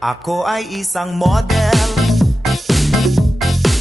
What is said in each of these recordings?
Ako ay isang model.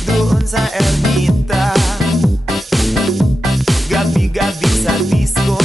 Doon sa Ermita. Gabi-gabi sa disco.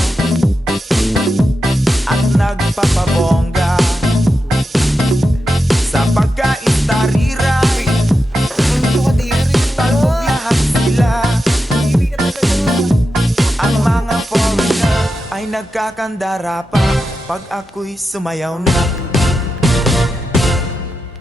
At nagpapabongga. Sa pagkaistariray Talbog lahat sila. Ang mga foreigner ay nagkakandara pa. Pag ako'y sumayaw na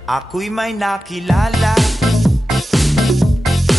Ako'y may nakilala.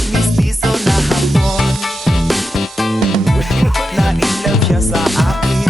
Mistiso na hapon. Na in love siya sa akin.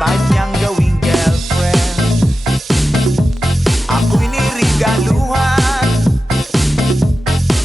Type niyang gawing girlfriend. Ako'y nirigaluhan.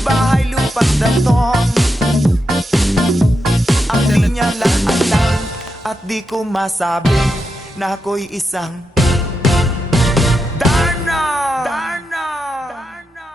Bahay lupa't datong Ang linya lang alam At di ko masabi Na ako'y isang Darna! Darna!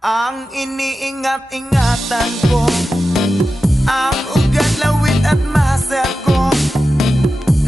Ang iniingat-ingatan ko Ang ugat, lawit at muscle ko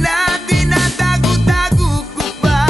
Na dinadago-dago ko pa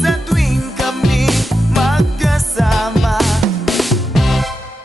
Sa tuwing kami magkasama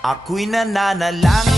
Ako'y nananalangin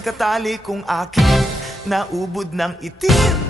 Nakatali kong akin Naubod ng itim